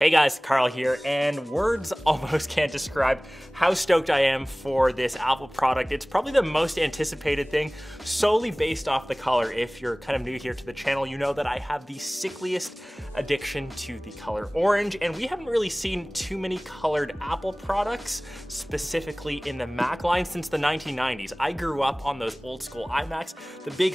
Hey guys, Karl here, and words almost can't describe how stoked I am for this Apple product. It's probably the most anticipated thing, solely based off the color. If you're kind of new here to the channel, you know that I have the sickliest addiction to the color orange, and we haven't really seen too many colored Apple products, specifically in the Mac line, since the 1990s. I grew up on those old school iMacs, the big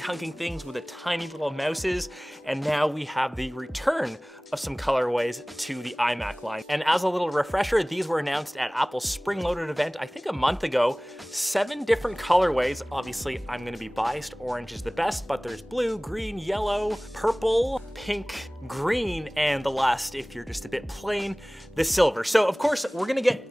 hunking things with the tiny little mouses, and now we have the return of some colorways to the iMac line. And as a little refresher, these were announced at Apple's spring loaded event, I think a month ago. Seven different colorways. Obviously, I'm gonna be biased. Orange is the best, but there's blue, green, yellow, purple, pink, green, and the last, if you're just a bit plain, the silver. So of course, we're gonna get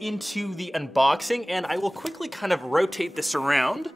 into the unboxing and I will quickly kind of rotate this around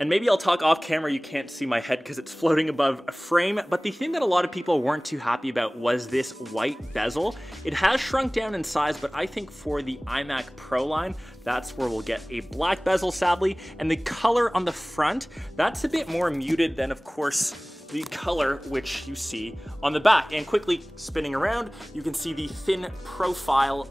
and maybe I'll talk off camera, you can't see my head because it's floating above a frame, but the thing that a lot of people weren't too happy about was this white bezel. It has shrunk down in size, but I think for the iMac Pro line, that's where we'll get a black bezel, sadly. And the color on the front, that's a bit more muted than, of course, the color which you see on the back. And quickly spinning around, you can see the thin profile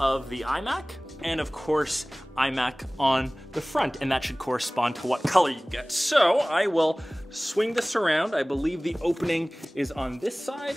of the iMac and of course iMac on the front, and that should correspond to what color you get. So I will swing this around. I believe the opening is on this side.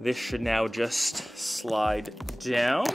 This should now just slide down.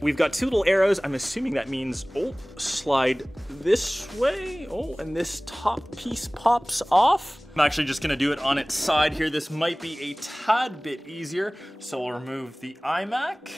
We've got two little arrows. I'm assuming that means, oh, slide this way. Oh, and this top piece pops off. I'm actually just gonna do it on its side here. This might be a tad bit easier. So we'll remove the iMac.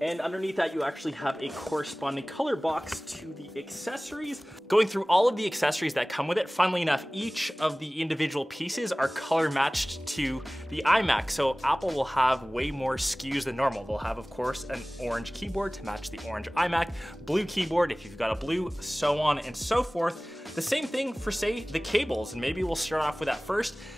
And underneath that, you actually have a corresponding color box to the accessories. Going through all of the accessories that come with it, funnily enough, each of the individual pieces are color matched to the iMac. So Apple will have way more SKUs than normal. They'll have, of course, an orange keyboard to match the orange iMac, blue keyboard if you've got a blue, so on and so forth. The same thing for say the cables, and maybe we'll start off with that first.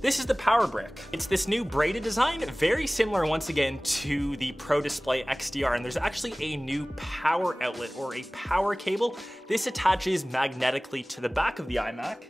This is the Power Brick. It's this new braided design, very similar once again to the Pro Display XDR, and there's actually a new power outlet or a power cable. This attaches magnetically to the back of the iMac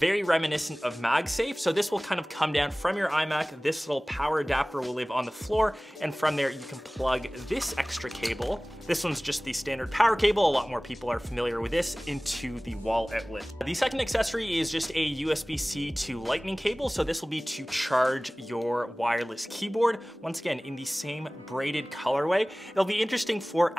very reminiscent of MagSafe. So this will kind of come down from your iMac. This little power adapter will live on the floor. And from there, you can plug this extra cable. This one's just the standard power cable. A lot more people are familiar with this into the wall outlet. The second accessory is just a USB-C to lightning cable. So this will be to charge your wireless keyboard. Once again, in the same braided colorway. It'll be interesting for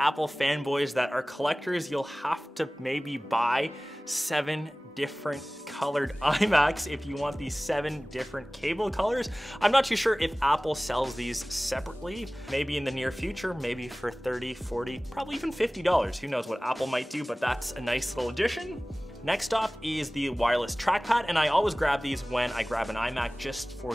Apple fanboys that are collectors. You'll have to maybe buy seven different colored iMacs if you want these seven different cable colors. I'm not too sure if Apple sells these separately, maybe in the near future, maybe for 30, 40, probably even $50. Who knows what Apple might do, but that's a nice little addition. Next up is the wireless trackpad, and I always grab these when I grab an iMac just for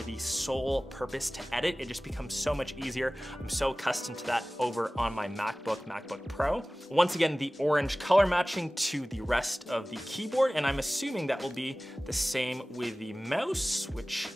the sole purpose to edit. It just becomes so much easier. I'm so accustomed to that over on my MacBook, MacBook Pro. Once again, the orange color matching to the rest of the keyboard, and I'm assuming that will be the same with the mouse, which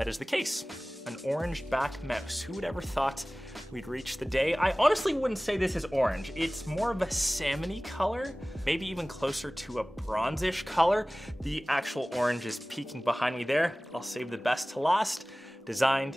that is the case. An orange back mouse. Who would ever thought we'd reach the day? I honestly wouldn't say this is orange. It's more of a salmony color, maybe even closer to a bronzish color. The actual orange is peeking behind me there. I'll save the best to last. Designed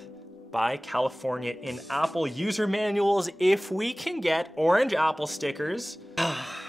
by California in Apple user manuals. If we can get orange Apple stickers,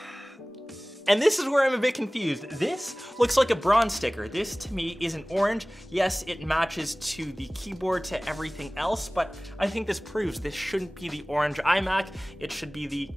And this is where I'm a bit confused. This looks like a bronze sticker. This to me is an orange. Yes, it matches to the keyboard, to everything else, but I think this proves this shouldn't be the orange iMac. It should be the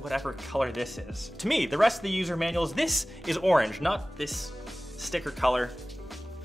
whatever color this is. To me, the rest of the user manuals, this is orange, not this sticker color.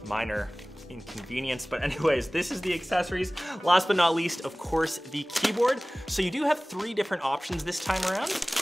Minor inconvenience. But anyways, this is the accessories. Last but not least, of course, the keyboard. So you do have three different options this time around.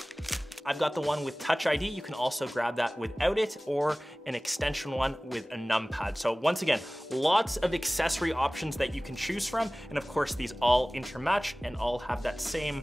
I've got the one with Touch ID. You can also grab that without it or an extension one with a numpad. So once again, lots of accessory options that you can choose from. And of course, these all intermatch and all have that same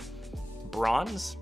bronze,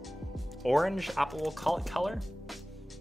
orange, Apple will call it color.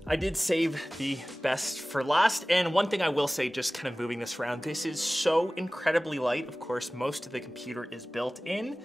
I did save the best for last. And one thing I will say, just kind of moving this around, this is so incredibly light. Of course, most of the computer is built in.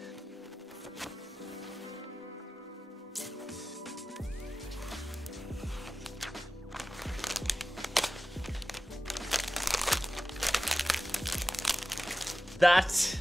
That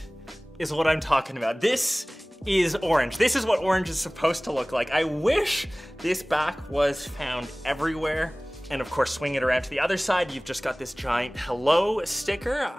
is what I'm talking about. This is orange. This is what orange is supposed to look like. I wish this back was found everywhere. And of course, swing it around to the other side, you've just got this giant hello sticker.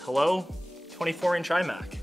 Hello, 24 inch iMac.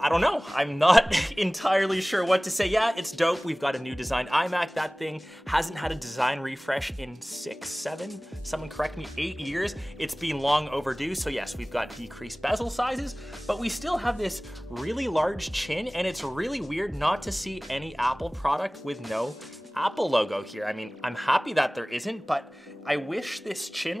I don't know. I'm not entirely sure what to say. Yeah, it's dope. We've got a new design iMac. That thing hasn't had a design refresh in six, seven, someone correct me, eight years. It's been long overdue. So yes, we've got decreased bezel sizes, but we still have this really large chin and it's really weird not to see any Apple product with no Apple logo here. I mean, I'm happy that there isn't, but I wish this chin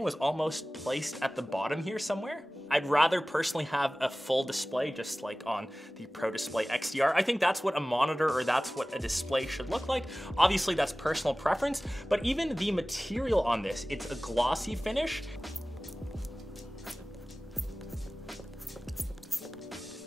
was almost placed at the bottom here somewhere. I'd rather personally have a full display just like on the Pro Display XDR. I think that's what a monitor or that's what a display should look like. Obviously that's personal preference, but even the material on this, it's a glossy finish.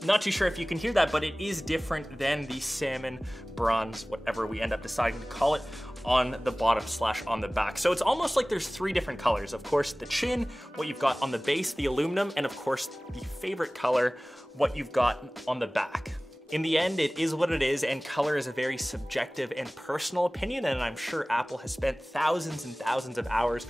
Not too sure if you can hear that, but it is different than the salmon, bronze, whatever we end up deciding to call it on the bottom slash on the back. So it's almost like there's three different colors. Of course, the chin, what you've got on the base, the aluminum, and of course, the favorite color, what you've got on the back. In the end, it is what it is, and color is a very subjective and personal opinion, and I'm sure Apple has spent thousands and thousands of hours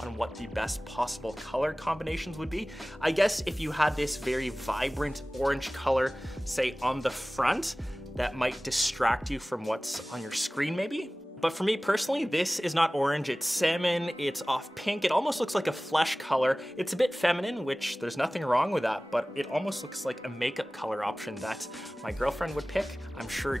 on what the best possible color combinations would be. I guess if you had this very vibrant orange color, say on the front, that might distract you from what's on your screen maybe. But for me personally, this is not orange, it's salmon, it's off pink, it almost looks like a flesh color. It's a bit feminine, which there's nothing wrong with that, but it almost looks like a makeup color option that my girlfriend would pick. I'm sure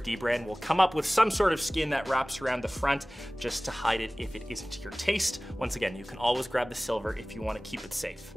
Dbrand will come up with some sort of skin that wraps around the front just to hide it if it isn't to your taste. Once again, you can always grab the silver if you wanna keep it safe.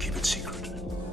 Keep it secret.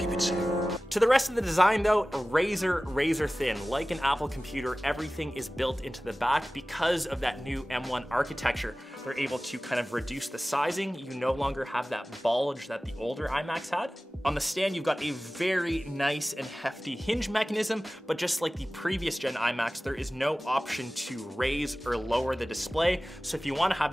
Keep it safe. To the rest of the design though, razor, razor thin. Like an Apple computer, everything is built into the back because of that new M1 architecture. They're able to kind of reduce the sizing. You no longer have that bulge that the older iMacs had. On the stand, you've got a very nice and hefty hinge mechanism, but just like the previous gen iMacs, there is no option to raise or lower the display. So if you wanna have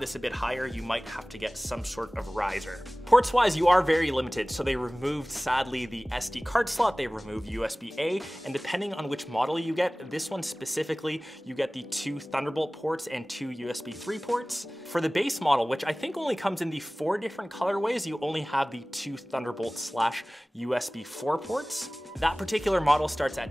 this a bit higher, you might have to get some sort of riser. Ports wise, you are very limited. So they removed, sadly, the SD card slot they remove USB-A, and depending on which model you get, this one specifically, you get the two Thunderbolt ports and two USB 3 ports. For the base model, which I think only comes in the four different colorways, you only have the two Thunderbolt slash USB 4 ports. That particular model starts at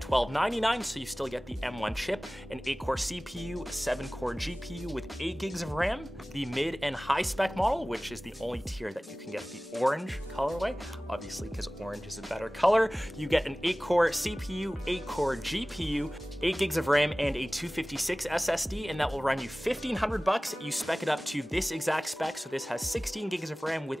$12.99, so you still get the M1 chip, an 8-core CPU, 7-core GPU with 8 gigs of RAM. The mid and high spec model, which is the only tier that you can get the orange colorway, obviously because orange is a better color. You you get an 8-core CPU, 8-core GPU, 8 gigs of RAM, and a 256 SSD, and that will run you 1500 bucks. You spec it up to this exact spec, so this has 16 gigs of RAM with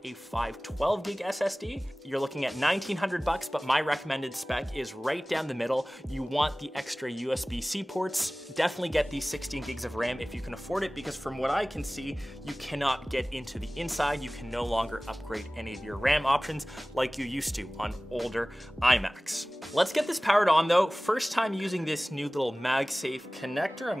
a 512 gig SSD. You're looking at 1900 bucks, but my recommended spec is right down the middle. You want the extra USB-C ports. Definitely get these 16 gigs of RAM if you can afford it, because from what I can see, you cannot get into the inside. You can no longer upgrade any of your RAM options like you used to on older iMac. Let's get this powered on though. First time using this new little MagSafe connector, I'm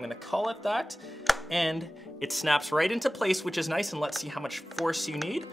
gonna call it that. And it snaps right into place, which is nice, and let's see how much force you need.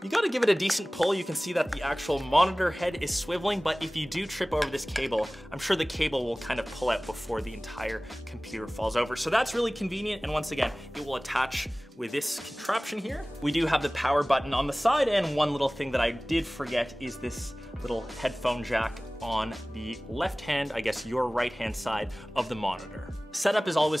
You gotta give it a decent pull. You can see that the actual monitor head is swiveling, but if you do trip over this cable, I'm sure the cable will kind of pull out before the entire computer falls over. So that's really convenient. And once again, it will attach with this contraption here. We do have the power button on the side and one little thing that I did forget is this little headphone jack on the left hand, I guess your right hand side of the monitor. Setup is always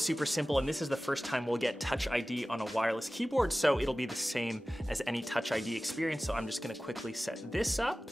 super simple and this is the first time we'll get Touch ID on a wireless keyboard so it'll be the same as any Touch ID experience. So I'm just gonna quickly set this up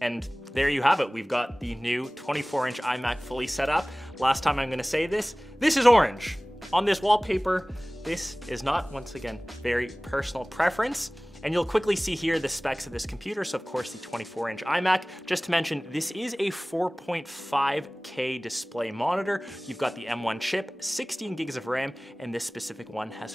and there you have it. We've got the new 24 inch iMac fully set up. Last time I'm gonna say this, this is orange. On this wallpaper, this is not, once again, very personal preference. And you'll quickly see here the specs of this computer. So of course the 24 inch iMac. Just to mention, this is a 4.5K display monitor. You've got the M1 chip, 16 gigs of RAM, and this specific one has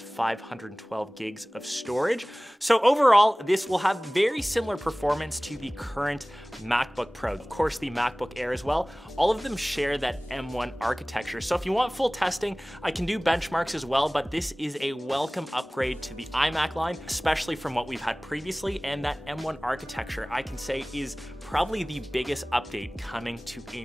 512 gigs of storage. So overall, this will have very similar performance to the current MacBook Pro. Of course, the MacBook Air as well. All of them share that M1 architecture. So if you want full testing, I can do benchmarks as well, but this is a welcome upgrade to the iMac line, especially from what we've we've had previously, and that M1 architecture, I can say, is probably the biggest update coming to a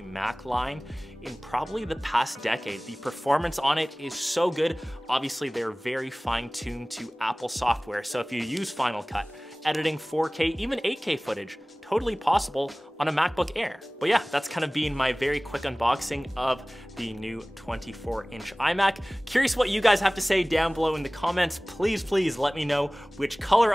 Mac line in probably the past decade. The performance on it is so good. Obviously, they're very fine-tuned to Apple software, so if you use Final Cut, editing 4K, even 8K footage, totally possible on a MacBook Air. But yeah, that's kind of been my very quick unboxing of the new 24 inch iMac. Curious what you guys have to say down below in the comments. Please, please let me know which color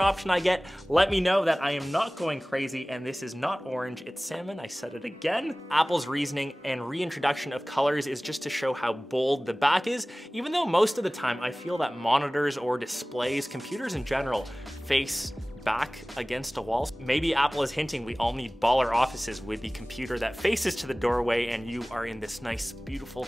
option I get. Let me know that I am not going crazy and this is not orange, it's salmon. I said it again. Apple's reasoning and reintroduction of colors is just to show how bold the back is, even though most of the time I feel that monitors or displays, computers in general, face back against a wall. Maybe Apple is hinting we all need baller offices with the computer that faces to the doorway and you are in this nice, beautiful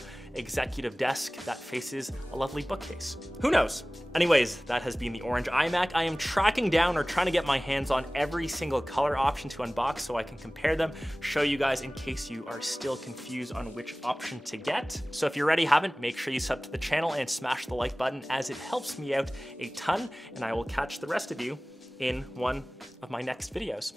executive desk that faces a lovely bookcase. Who knows? Anyways, that has been the orange iMac. I am tracking down or trying to get my hands on every single color option to unbox so I can compare them, show you guys in case you are still confused on which option to get. So if you already haven't, make sure you sub to the channel and smash the like button as it helps me out a ton and I will catch the rest of you in one of my next videos.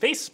Peace!